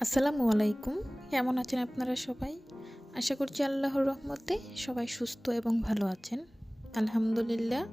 আসসালামু আলাইকুম। কেমন আছেন আপনারা সবাই? আশা করছি আল্লাহর রহমতে সবাই সুস্থ এবং ভালো আছেন। আলহামদুলিল্লাহ,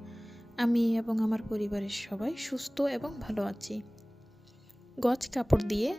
আমি এবং আমার পরিবারের সবাই সুস্থ এবং ভালো আছি। গজ কাপড় দিয়ে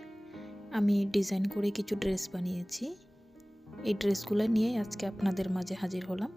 আমি ডিজাইন করে কিছু ড্রেস বানিয়েছি। এই ড্রেসগুলো নিয়ে আজকে আপনাদের মাঝে হাজির হলাম।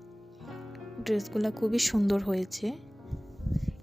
ড্রেসগুলো খুবই সুন্দর হয়েছে।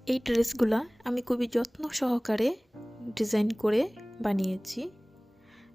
এই ড্রেসগুলা আমি খুবই যত্ন সহকারে ডিজাইন করে বানিয়েছি।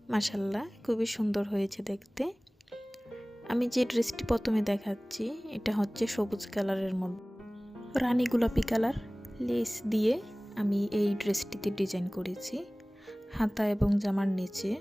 মাসাল্লাহ খুবই সুন্দর হয়েছে দেখতে। আমি যে ড্রেসটি প্রথমে দেখাচ্ছি, এটা হচ্ছে সবুজ কালারের মধ্যে রানী গোলাপি কালার লেস দিয়ে আমি এই ড্রেসটিতে ডিজাইন করেছি। হাতা এবং জামার নিচে,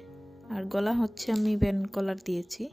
আর গলা হচ্ছে আমি ব্যান কলার দিয়েছি।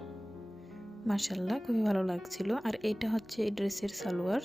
মাসাল্লাহ খুবই ভালো লাগছিল। আর এটা হচ্ছে এই ড্রেসের সালোয়ার।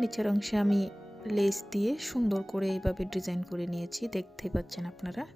নিচের অংশে আমি লেস দিয়ে সুন্দর করে এইভাবে ডিজাইন করে নিয়েছি। দেখতেই পাচ্ছেন আপনারা।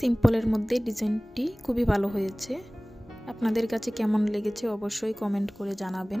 সিম্পলের মধ্যে ডিজাইনটি খুবই ভালো হয়েছে। আপনাদের কাছে কেমন লেগেছে অবশ্যই কমেন্ট করে জানাবেন।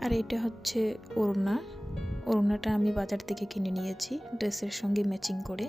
আর এটা হচ্ছে ওড়না। ওড়নাটা আমি বাজার থেকে কিনে নিয়েছি, ড্রেসের সঙ্গে ম্যাচিং করে।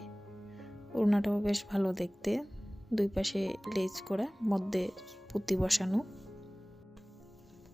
ওড়নাটাও বেশ ভালো দেখতে, দুই পাশে লেজ করা, মধ্যে পুঁতি বসানো।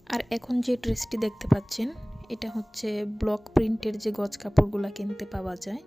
আর এখন যে ড্রেসটি দেখতে পাচ্ছেন, এটা হচ্ছে ব্লক প্রিন্টের যে গজ কাপড়গুলো কিনতে পাওয়া যায়,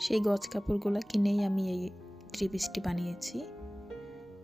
সেই গজ কাপড়গুলো কিনেই আমি এই থ্রি পিসটি বানিয়েছি।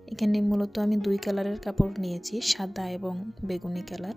এখানে মূলত আমি দুই কালারের কাপড় নিয়েছি, সাদা এবং বেগুনি কালার।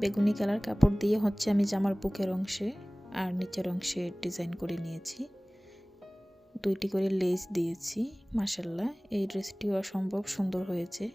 বেগুনি কালার কাপড় দিয়ে হচ্ছে আমি জামার বুকের অংশে আর নিচের অংশে ডিজাইন করে নিয়েছি। দুইটি করে লেস দিয়েছি মাসাল্লাহ এই ড্রেসটিও অসম্ভব সুন্দর হয়েছে।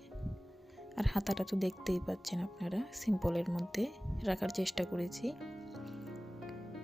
আর হাতাটা তো দেখতেই পাচ্ছেন আপনারা, সিম্পলের মধ্যে রাখার চেষ্টা করেছি।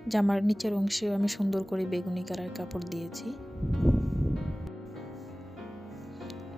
জামার নিচের অংশেও আমি সুন্দর করে বেগুনি কালার কাপড় দিয়েছি।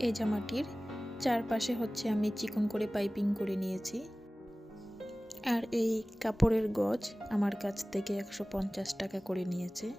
এই জামাটির চারপাশে হচ্ছে আমি চিকন করে পাইপিং করে নিয়েছি। আর এই কাপড়ের গজ আমার কাছ থেকে একশো পঞ্চাশ টাকা করে নিয়েছে।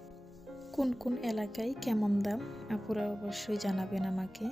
কোন কোন এলাকায় কেমন দাম আপুরা অবশ্যই জানাবেন আমাকে।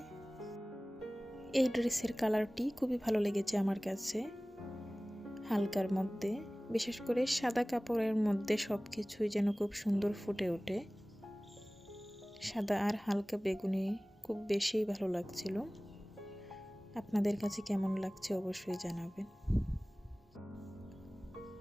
এই ড্রেসের কালারটি খুবই ভালো লেগেছে আমার কাছে। হালকার মধ্যে, বিশেষ করে সাদা কাপড়ের মধ্যে সব কিছুই যেন খুব সুন্দর ফুটে ওঠে। সাদা আর হালকা বেগুনি খুব বেশিই ভালো লাগছিল। আপনাদের কাছে কেমন লাগছে অবশ্যই জানাবেন।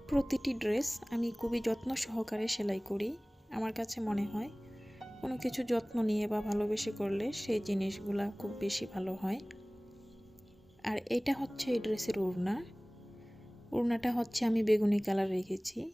প্রতিটি ড্রেস আমি খুবই যত্ন সহকারে সেলাই করি। আমার কাছে মনে হয় কোনো কিছু যত্ন নিয়ে বা ভালোবেসে করলে সেই জিনিসগুলা খুব বেশি ভালো হয়। আর এটা হচ্ছে এই ড্রেসের ওড়না। ওড়নাটা হচ্ছে আমি বেগুনি কালার রেখেছি।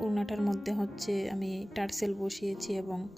ওড়নাটার মধ্যে হচ্ছে আমি টার্সেল বসিয়েছি এবং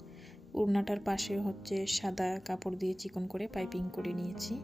ওড়নাটার পাশে হচ্ছে সাদা কাপড় দিয়ে চিকন করে পাইপিং করে নিয়েছি।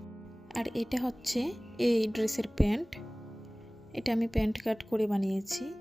আর এটা হচ্ছে এই ড্রেসের প্যান্ট। এটা আমি প্যান্ট কাট করে বানিয়েছি।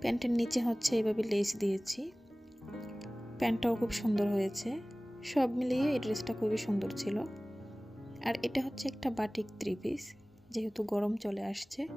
প্যান্টের নিচে হচ্ছে এইভাবে লেস দিয়েছি। প্যান্টটাও খুব সুন্দর হয়েছে। সব মিলিয়ে এই ড্রেসটা খুবই সুন্দর ছিল। আর এটা হচ্ছে একটা বাটিক থ্রি পিস, যেহেতু গরম চলে আসছে,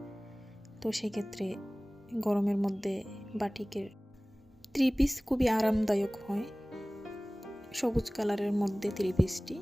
তো সেক্ষেত্রে গরমের মধ্যে বাটিকের থ্রি পিস খুবই আরামদায়ক হয়। সবুজ কালারের মধ্যে থ্রি পিসটি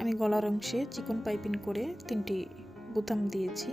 আমি গলার অংশে চিকন পাইপিং করে তিনটি বোতাম দিয়েছি।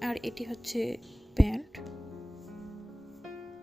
আর এটি হচ্ছে প্যান্ট।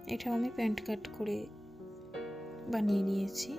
এটাও আমি প্যান্ট কাট করে বানিয়ে নিয়েছি।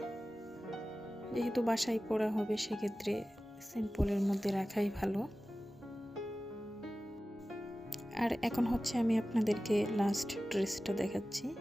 যেহেতু বাসায় পরা হবে, সেক্ষেত্রে সিম্পলের মধ্যে রাখাই ভালো। আর এখন হচ্ছে আমি আপনাদেরকে লাস্ট ড্রেসটা দেখাচ্ছি।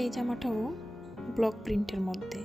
এই জামাটাও ব্লক প্রিন্টের মধ্যে।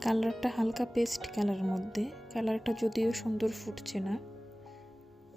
কালারটা হালকা পেস্ট কালারের মধ্যে। কালারটা যদিও সুন্দর ফুটছে না,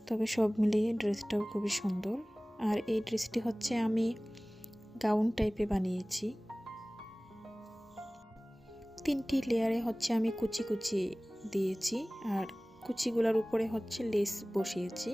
তবে সব মিলিয়ে ড্রেসটাও খুবই সুন্দর। আর এই ড্রেসটি হচ্ছে আমি গাউন টাইপে বানিয়েছি। তিনটি লেয়ারে হচ্ছে আমি কুচি কুচি দিয়েছি, আর কুচিগুলোর উপরে হচ্ছে লেস বসিয়েছি।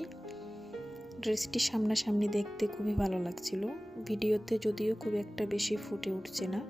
ড্রেসটি সামনাসামনি দেখতে খুবই ভালো লাগছিল। ভিডিওতে যদিও খুব একটা বেশি ফুটে উঠছে না,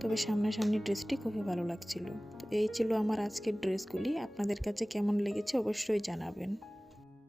তবে সামনাসামনি ড্রেসটি খুবই ভালো লাগছিল। তো এই ছিল আমার আজকের ড্রেসগুলি। আপনাদের কাছে কেমন লেগেছে অবশ্যই জানাবেন।